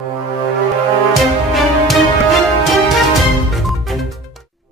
you.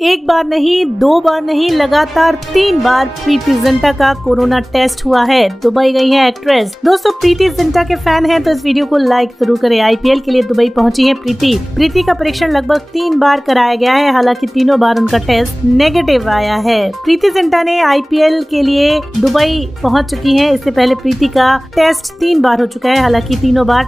एक बार नहीं, दो बार नहीं, लगातार तीन बार प्रीति जिंटा का कोरोना टेस्ट हुआ है। दुबई गई है एक्ट्रेस। दोस्तों, प्रीति जिंटा के फ़ैन हैं तो इस वीडियो को लाइक ज़रूर करें। आईपीएल के लिए दुबई पहुँची है प्रीति। प्रीति का परीक्षण लगभग तीन बार कराया गया है, हालाँकि तीनों बार उनका टेस्ट नेगेटिव आया है। प्रीति जिंटा ने आईपीएल के लिए दुबई पहुँच चुकी है। इससे पहले प्रीति का टेस्ट तीन बार हो चुका है, हालाँकि तीनों बार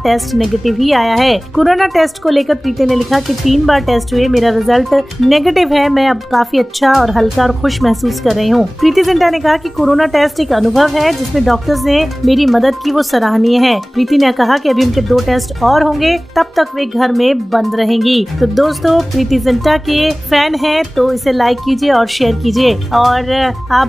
टेस्ट नेगेटिव ही आया है। कोरोना टेस्ट को लेकर प्रीति ने लिखा की तीन बार टेस्ट हुए, मेरा रिज़ल्ट नेगेटिव है मैं अब काफ़ी अच्छा और हल्का और खुश महसूस कर रही हूँ। प्रीति जिंटा ने कहा कि कोरोना टेस्ट एक अनुभव है, जिसमें डॉक्टर्स ने मेरी मदद की, वो सराहनीय है। प्रीति ने कहा कि अभी उनके दो टेस्ट और होंगे, तब तक वे घर में बंद रहेंगी। तो दोस्तों, प्रीति जिंटा के फ़ैन है तो इसे लाइक कीजिए और शेयर कीजिए। और आप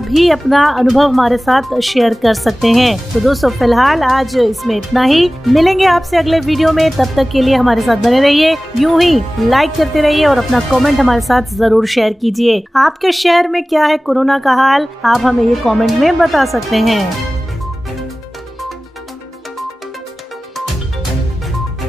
भी अपना अनुभव हमारे साथ शेयर कर सकते हैं। तो दोस्तों, फ़िलहाल आज इसमें इतना ही। मिलेंगे आपसे अगले वीडियो में। तब तक के लिए हमारे साथ बने रहिए। यूँ ही लाइक करते रहिए और अपना कमेंट हमारे साथ ज़रूर शेयर कीजिए। आपके शहर में क्या है कोरोना का हाल? आप हमें ये कॉमेंट में बता सकते हैं।